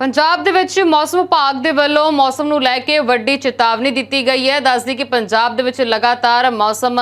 ਪੰਜਾਬ ਦੇ ਵਿੱਚ ਮੌਸਮ ਵਿਭਾਗ ਦੇ ਵੱਲੋਂ ਮੌਸਮ ਨੂੰ ਲੈ ਕੇ ਵੱਡੀ ਚੇਤਾਵਨੀ ਦਿੱਤੀ ਗਈ ਹੈ। ਦੱਸਦੀ ਕਿ ਪੰਜਾਬ ਦੇ ਵਿੱਚ ਲਗਾਤਾਰ ਮੌਸਮ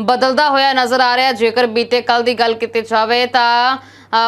ਬਦਲਦਾ ਹੋਇਆ ਨਜ਼ਰ ਆ ਰਿਹਾ ਜੇਕਰ ਬੀਤੇ ਕੱਲ ਦੀ ਗੱਲ ਕੀਤੀ ਜਾਵੇ ਤਾਂ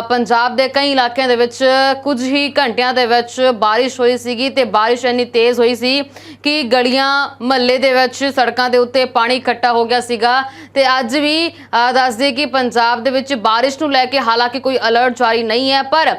ਪੰਜਾਬ ਦੇ ਕਈ ਇਲਾਕਿਆਂ ਦੇ ਵਿੱਚ ਕੁਝ ਹੀ ਘੰਟਿਆਂ ਦੇ ਵਿੱਚ ਬਾਰਿਸ਼ ਹੋਈ ਸੀਗੀ ਤੇ ਬਾਰਿਸ਼ ਇੰਨੀ ਤੇਜ਼ ਹੋਈ ਸੀ ਕਿ ਗਲੀਆਂ ਮਹੱਲੇ ਦੇ ਵਿੱਚ ਸੜਕਾਂ ਦੇ ਉੱਤੇ ਪਾਣੀ ਇਕੱਠਾ ਹੋ ਗਿਆ ਸੀਗਾ। ਤੇ ਅੱਜ ਵੀ ਅ, ਦੱਸਦੇ ਕਿ ਪੰਜਾਬ ਦੇ ਵਿੱਚ ਬਾਰਿਸ਼ ਨੂੰ ਲੈ ਕੇ ਹਾਲਾਂਕਿ ਕੋਈ ਅਲਰਟ ਜਾਰੀ ਨਹੀਂ ਹੈ ਪਰ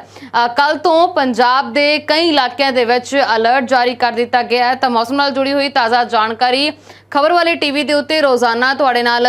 ਕੱਲ ਤੋਂ ਪੰਜਾਬ ਦੇ ਕਈ ਇਲਾਕਿਆਂ ਦੇ ਵਿੱਚ ਅਲਰਟ ਜਾਰੀ ਕਰ ਦਿੱਤਾ ਗਿਆ ਹੈ। ਤਾਂ ਮੌਸਮ ਨਾਲ ਜੁੜੀ ਹੋਈ ਤਾਜ਼ਾ ਜਾਣਕਾਰੀ ਖਬਰ ਵਾਲੇ ਟੀਵੀ ਦੇ ਉੱਤੇ ਰੋਜ਼ਾਨਾ ਤੁਹਾਡੇ ਨਾਲ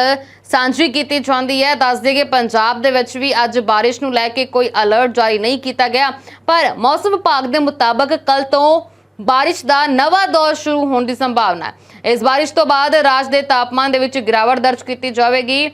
ਸਾਂਝੀ ਕੀਤੀ ਜਾਂਦੀ ਹੈ। ਦੱਸ ਦੱਸਦੇ ਕਿ ਪੰਜਾਬ ਦੇ ਵਿੱਚ ਵੀ ਅੱਜ ਬਾਰਿਸ਼ ਨੂੰ ਲੈ ਕੇ ਕੋਈ ਅਲਰਟ ਜਾਰੀ ਨਹੀਂ ਕੀਤਾ ਗਿਆ। ਪਰ ਮੌਸਮ ਵਿਭਾਗ ਦੇ ਮੁਤਾਬਕ ਕੱਲ ਤੋਂ ਬਾਰਿਸ਼ ਦਾ ਨਵਾਂ ਦੌਰ ਸ਼ੁਰੂ ਹੋਣ ਦੀ ਸੰਭਾਵਨਾ ਹੈ। ਇਸ ਬਾਰਿਸ਼ ਤੋਂ ਬਾਅਦ ਰਾਜ ਦੇ ਤਾਪਮਾਨ ਦੇ ਵਿੱਚ ਗਿਰਾਵਟ ਦਰਜ ਕੀਤੀ ਜਾਵੇਗੀ।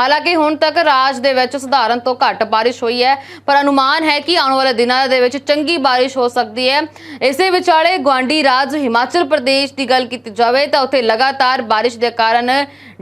ਹਾਲਾਂਕਿ ਹੁਣ ਤੱਕ ਰਾਜ ਦੇ ਵਿੱਚ ਸਧਾਰਨ ਤੋਂ ਘੱਟ ਬਾਰਿਸ਼ ਹੋਈ ਹੈ, ਪਰ ਅਨੁਮਾਨ ਹੈ ਕਿ ਆਉਣ ਵਾਲੇ ਦਿਨਾਂ ਦੇ ਵਿੱਚ ਚੰਗੀ ਬਾਰਿਸ਼ ਹੋ ਸਕਦੀ ਹੈ। ਇਸੇ ਵਿਚਾਲੇ ਗਵਾਂਡੀ ਰਾਜ ਹਿਮਾਚਲ ਪ੍ਰਦੇਸ਼ ਦੀ ਗੱਲ ਕੀਤੀ ਜਾਵੇ ਤਾਂ ਉੱਥੇ ਲਗਾਤਾਰ ਬਾਰਿਸ਼ ਦੇ ਕਾਰਨ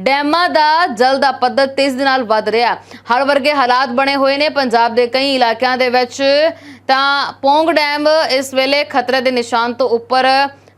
ਡੈਮਾਂ ਦਾ ਜਲ ਦਾ ਪੱਧਰ ਤੇਜ਼ੀ ਦੇ ਨਾਲ ਵੱਧ ਰਿਹਾ ਹਰ ਵਰਗੇ ਹਾਲਾਤ ਬਣੇ ਹੋਏ ਨੇ। ਪੰਜਾਬ ਦੇ ਕਈ ਇਲਾਕਿਆਂ ਦੇ ਵਿੱਚ ਤਾਂ ਪੌਂਗ ਡੈਮ ਇਸ ਵੇਲੇ ਖਤਰੇ ਦੇ ਨਿਸ਼ਾਨ ਤੋਂ ਉੱਪਰ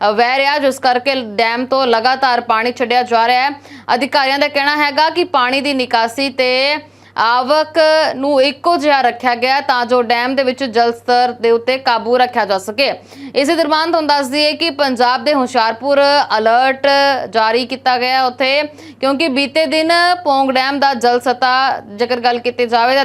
ਵਹਿ ਰਿਹਾ, ਜਿਸ ਕਰਕੇ ਡੈਮ ਤੋਂ ਲਗਾਤਾਰ ਪਾਣੀ ਛੱਡਿਆ ਜਾ ਰਿਹਾ ਹੈ। ਅਧਿਕਾਰੀਆਂ ਦਾ ਕਹਿਣਾ ਹੈਗਾ ਕਿ ਪਾਣੀ ਦੀ ਨਿਕਾਸੀ ਤੇ ਆਵਕ ਨੂੰ ਇੱਕੋ ਜਿਹਾ ਰੱਖਿਆ ਗਿਆ ਤਾਂ ਜੋ ਡੈਮ ਦੇ ਵਿੱਚ ਜਲ ਸਤਰ ਦੇ ਉੱਤੇ ਕਾਬੂ ਰੱਖਿਆ ਜਾ ਸਕੇ। ਇਸੇ ਦਰਮਿਆਨ ਤੁਹਾਨੂੰ ਦੱਸ ਦਈਏ ਕਿ ਪੰਜਾਬ ਦੇ ਹੁਸ਼ਿਆਰਪੁਰ ਅਲਰਟ ਜਾਰੀ ਕੀਤਾ ਗਿਆ ਉੱਥੇ, ਕਿਉਂਕਿ ਬੀਤੇ ਦਿਨ ਪੌਂਗ ਡੈਮ ਦਾ ਜਲ ਸਤਹ ਜੇਕਰ ਗੱਲ ਕੀਤੀ ਜਾਵੇ ਤਾਂ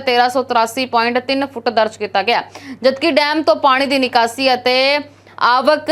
1383.3 ਫੁੱਟ ਦਰਜ ਕੀਤਾ ਗਿਆ। ਜਦਕਿ ਡੈਮ ਤੋਂ ਪਾਣੀ ਦੀ ਨਿਕਾਸੀ ਅਤੇ ਆਵਕ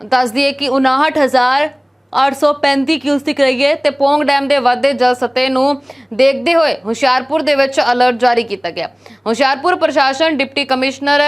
ਦੱਸ ਦਈਏ ਕਿ 59000 835 ਕਿਊਸਿਕ ਰਹੀ ਹੈ ਤੇ ਪੋਂਗ ਡੈਮ ਦੇ ਵਾਧੇ ਜਲ ਸਤਹ ਨੂੰ ਦੇਖਦੇ ਹੋਏ ਹੁਸ਼ਿਆਰਪੁਰ ਦੇ ਵਿੱਚ ਅਲਰਟ ਜਾਰੀ ਕੀਤਾ ਗਿਆ। ਹੁਸ਼ਿਆਰਪੁਰ ਪ੍ਰਸ਼ਾਸਨ ਡਿਪਟੀ ਕਮਿਸ਼ਨਰ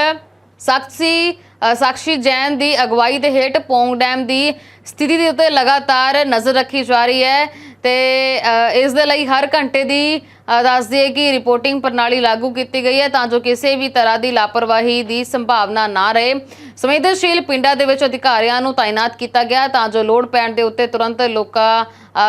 ਸਾਕਸ਼ੀ ਸਾਕਸ਼ੀ ਜੈਨ ਦੀ ਅਗਵਾਈ ਦੇ ਹੇਠ ਪੌਂਗ ਡੈਮ ਦੀ ਸਥਿਤੀ ਦੇ ਉੱਤੇ ਲਗਾਤਾਰ ਨਜ਼ਰ ਰੱਖੀ ਜਾ ਰਹੀ ਹੈ। ਤੇ ਇਸ ਦੇ ਲਈ ਹਰ ਘੰਟੇ ਦੀ ਅ, ਦੱਸ ਦਈਏ ਕਿ ਰਿਪੋਰਟਿੰਗ ਪ੍ਰਣਾਲੀ ਲਾਗੂ ਕੀਤੀ ਗਈ ਹੈ ਤਾਂ ਜੋ ਕਿਸੇ ਵੀ ਤਰ੍ਹਾਂ ਦੀ ਲਾਪਰਵਾਹੀ ਦੀ ਸੰਭਾਵਨਾ ਨਾ ਰਹੇ। ਸੰਵੇਦਨਸ਼ੀਲ ਪਿੰਡਾਂ ਦੇ ਵਿੱਚ ਅਧਿਕਾਰੀਆਂ ਨੂੰ ਤਾਇਨਾਤ ਕੀਤਾ ਗਿਆ ਤਾਂ ਜੋ ਲੋੜ ਪੈਣ ਦੇ ਉੱਤੇ ਤੁਰੰਤ ਲੋਕਾਂ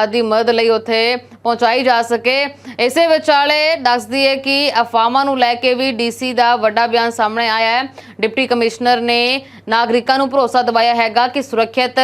ਦੀ ਮਦਦ ਲਈ ਉੱਥੇ ਪਹੁੰਚਾਈ ਜਾ ਸਕੇ। ਇਸੇ ਵਿਚਾਲੇ ਦੱਸ ਦਈਏ ਕਿ ਅਫਵਾਹਾਂ ਨੂੰ ਲੈ ਕੇ ਵੀ ਡੀਸੀ ਦਾ ਵੱਡਾ ਬਿਆਨ ਸਾਹਮਣੇ ਆਇਆ ਹੈ। ਡਿਪਟੀ ਕਮਿਸ਼ਨਰ ਨੇ ਨਾਗਰਿਕਾਂ ਨੂੰ ਭਰੋਸਾ ਦਿਵਾਇਆ ਹੈਗਾ ਕਿ ਸੁਰੱਖਿਅਤ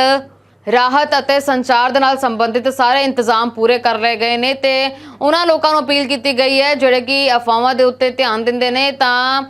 ਰਾਹਤ ਅਤੇ ਸੰਚਾਰ ਦੇ ਨਾਲ ਸੰਬੰਧਿਤ ਸਾਰੇ ਇੰਤਜ਼ਾਮ ਪੂਰੇ ਕਰ ਲਏ ਗਏ ਨੇ ਤੇ ਉਹਨਾਂ ਲੋਕਾਂ ਨੂੰ ਅਪੀਲ ਕੀਤੀ ਗਈ ਹੈ, ਜਿਹੜੇ ਕਿ ਅਫਵਾਹਾਂ ਦੇ ਉੱਤੇ ਧਿਆਨ ਦਿੰਦੇ ਨੇ, ਤਾਂ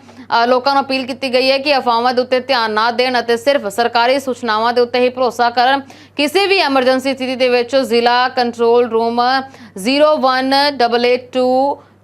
ਲੋਕਾਂ ਨੂੰ ਅਪੀਲ ਕੀਤੀ ਗਈ ਹੈ ਕਿ ਅਫਵਾਹਾਂ ਦੇ ਉੱਤੇ ਧਿਆਨ ਨਾ ਦੇਣ ਅਤੇ ਸਿਰਫ ਸਰਕਾਰੀ ਸੂਚਨਾਵਾਂ ਦੇ ਉੱਤੇ ਹੀ ਭਰੋਸਾ ਕਰਨ। ਕਿਸੇ ਵੀ ਐਮਰਜੈਂਸੀ ਸਥਿਤੀ ਦੇ ਵਿੱਚ ਜ਼ਿਲ੍ਹਾ ਕੰਟਰੋਲ ਰੂਮ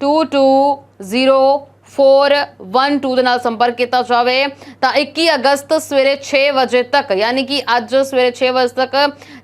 01882220 ਦੇ ਨਾਲ ਸੰਪਰਕ ਕੀਤਾ ਜਾਵੇ, ਤਾਂ 21 ਅਗਸਤ ਸਵੇਰੇ 6 ਵਜੇ ਤੱਕ, ਯਾਨੀ ਕਿ ਅੱਜ ਸਵੇਰੇ 6 ਵਜੇ ਤੱਕ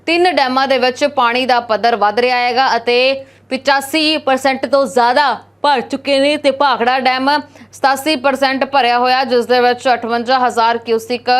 ਤਿੰਨ ਡੈਮਾਂ ਦੇ ਵਿੱਚ ਪਾਣੀ ਦਾ ਪੱਧਰ ਵੱਧ ਰਿਹਾ ਹੈਗਾ ਅਤੇ 85% ਤੋਂ ਜ਼ਿਆਦਾ ਭਰ ਚੁੱਕੇ ਨੇ ਤੇ ਭਾਖੜਾ ਡੈਮ 87% ਭਰਿਆ ਹੋਇਆ, ਜਿਸ ਦੇ ਵਿੱਚ 58000 ਕਿਊਸਿਕ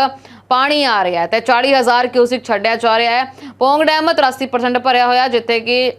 ਪਾਣੀ ਆ ਰਿਹਾ ਹੈ ਤੇ 40000 ਕਿਊਸਿਕ ਛੱਡਿਆ ਜਾ ਰਿਹਾ ਹੈ। ਪੌਂਗ ਡੈਮ 83% ਭਰਿਆ ਹੋਇਆ, ਜਿੱਥੇ ਕਿ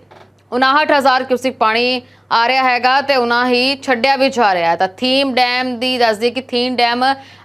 59000 ਕਿਊਸਿਕ ਪਾਣੀ ਆ ਰਿਹਾ ਹੈਗਾ ਤੇ ਉਨਾ ਹੀ ਛੱਡਿਆ ਵੀ ਜਾ ਰਿਹਾ ਹੈ। ਤਾਂ ਥੀਮ ਡੈਮ ਦੀ ਦੱਸਦੀ ਕਿ ਥੀਮ ਡੈਮ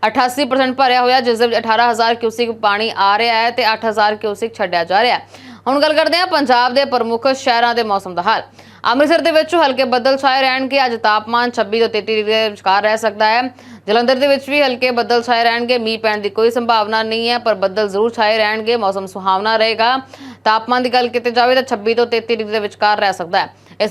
88% ਭਰਿਆ ਹੋਇਆ, ਜਿਸ ਦੇ ਵਿੱਚ 18000 ਕਿਊਸਿਕ ਪਾਣੀ ਆ ਰਿਹਾ ਹੈ ਤੇ 8000 ਕਿਊਸਿਕ ਛੱਡਿਆ ਜਾ ਰਿਹਾ ਹੁਣ ਗੱਲ ਕਰਦੇ ਹਾਂ ਪੰਜਾਬ ਦੇ ਪ੍ਰਮੁੱਖ ਸ਼ਹਿਰਾਂ ਦੇ ਮੌਸਮ ਦਾ ਹਾਲ। ਅੰਮ੍ਰਿਤਸਰ ਦੇ ਵਿੱਚ ਹਲਕੇ ਬੱਦਲ ਛਾਏ ਰਹਿਣਗੇ। ਅੱਜ ਤਾਪਮਾਨ 26 ਤੋਂ 33 ਡਿਗਰੀ ਦੇ ਵਿਚਕਾਰ ਰਹਿ ਸਕਦਾ ਹੈ। ਜਲੰਧਰ ਦੇ ਵਿੱਚ ਵੀ ਹਲਕੇ ਬੱਦਲ ਛਾਏ ਰਹਿਣਗੇ। ਮੀਂਹ ਪੈਣ ਦੀ ਕੋਈ ਸੰਭਾਵਨਾ ਨਹੀਂ ਹੈ, ਪਰ ਬੱਦਲ ਜ਼ਰੂਰ ਛਾਏ ਰਹਿਣਗੇ। ਮੌਸਮ ਸੁਹਾਵਣਾ ਰਹੇਗਾ। ਤਾਪਮਾਨ ਦੀ ਗੱਲ ਕੀਤੀ ਜਾਵੇ ਤਾਂ 26 ਤੋਂ 33 ਡਿਗਰੀ ਦੇ ਵਿਚਕਾਰ ਰਹਿ ਸਕਦਾ ਹੈ। ਇਸ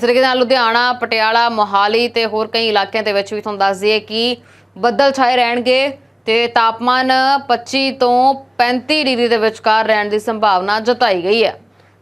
ਤਰੀਕੇ ਨਾਲ ਲੁਧਿਆਣਾ, ਪਟਿਆਲਾ, ਮੋਹਾਲੀ ਤੇ ਹੋਰ ਕਈ ਇਲਾਕਿਆਂ ਦੇ ਵਿੱਚ ਵੀ ਤੁਹਾਨੂੰ ਦੱਸ ਦਈਏ ਕਿ ਬੱਦਲ ਛਾਏ ਰਹਿਣਗੇ ਤੇ ਤਾਪਮਾਨ 25 ਤੋਂ 35 ਡਿਗਰੀ ਦੇ ਵਿਚਕਾਰ ਰਹਿਣ ਦੀ ਸੰਭਾਵਨਾ ਜਤਾਈ ਗਈ ਹੈ।